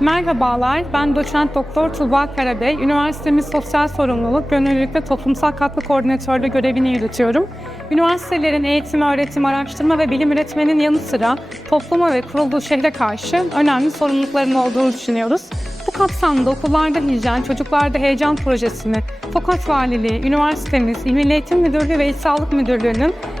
Merhabalar, ben doçent doktor Tuğba Karabey. Üniversitemiz Sosyal Sorumluluk, Gönüllülük ve Toplumsal Katkı Koordinatörlüğü görevini yürütüyorum. Üniversitelerin eğitim, öğretim, araştırma ve bilim üretmenin yanı sıra topluma ve kurulduğu şehre karşı önemli sorumlulukların olduğunu düşünüyoruz. Bu kapsamda okullarda hijyen, çocuklarda heyecan projesini Tokat Valiliği, üniversitemiz, İl Milli Eğitim Müdürlüğü ve İl Sağlık Müdürlüğü'nün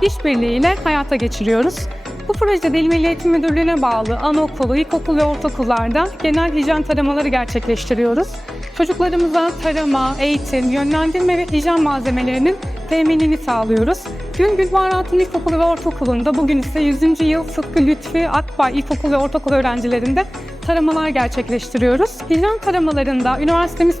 işbirliğiyle hayata geçiriyoruz. Bu projede İl Eğitim Müdürlüğü'ne bağlı anaokulu, ilkokul ve ortaokullarda genel hijyen taramaları gerçekleştiriyoruz. Çocuklarımıza tarama, eğitim, yönlendirme ve hijyen malzemelerinin teminini sağlıyoruz. Gün Gülbaharat'ın İlkokulu ve Ortaokulu'nda bugün ise 100. yıl Sıtkı Lütfi Akbay İlkokulu ve Ortaokul öğrencilerinde taramalar gerçekleştiriyoruz. Hijyen taramalarında üniversitemiz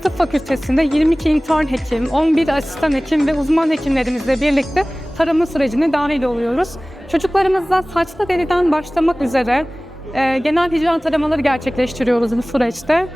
tıp fakültesinde 22 intern hekim, 11 asistan hekim ve uzman hekimlerimizle birlikte tarama sürecine dahil oluyoruz. Çocuklarımızla saçlı deriden başlamak üzere e, genel hijyen taramaları gerçekleştiriyoruz bu süreçte.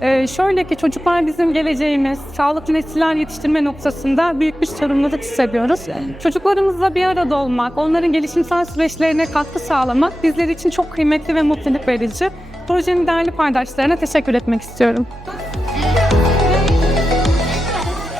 E, şöyle ki çocuklar bizim geleceğimiz, sağlıklı nesiller yetiştirme noktasında büyük bir sorumluluk hissediyoruz. Çocuklarımızla bir arada olmak, onların gelişimsel süreçlerine katkı sağlamak bizler için çok kıymetli ve mutluluk verici. Projenin değerli paydaşlarına teşekkür etmek istiyorum.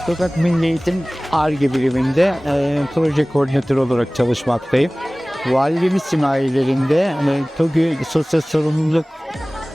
Tokat Milli Eğitim ARGE biriminde e, proje koordinatörü olarak çalışmaktayım. Valiliğimiz himayelerinde e, TOGÜ Sosyal Sorumluluk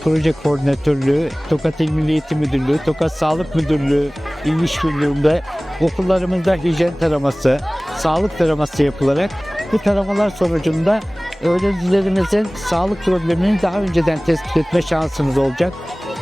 Proje Koordinatörlüğü, Tokat İl Milli Eğitim Müdürlüğü, Tokat Sağlık Müdürlüğü İl İşbirliği'nde okullarımızda hijyen taraması, sağlık taraması yapılarak bu taramalar sonucunda öğrencilerimizin sağlık problemini daha önceden tespit etme şansımız olacak.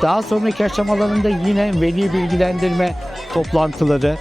Daha sonraki aşamalarında yine veli bilgilendirme toplantıları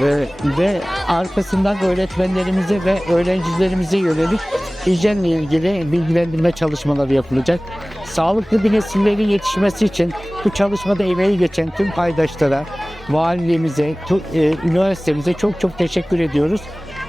ve, ve arkasından öğretmenlerimize ve öğrencilerimize yönelik hijyenle ilgili bilgilendirme çalışmaları yapılacak. Sağlıklı bir nesillerin yetişmesi için bu çalışmada emeği geçen tüm paydaşlara, valiliğimize, e, üniversitemize çok çok teşekkür ediyoruz.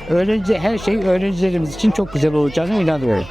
Öğrenci her şey öğrencilerimiz için çok güzel olacağına inanıyorum.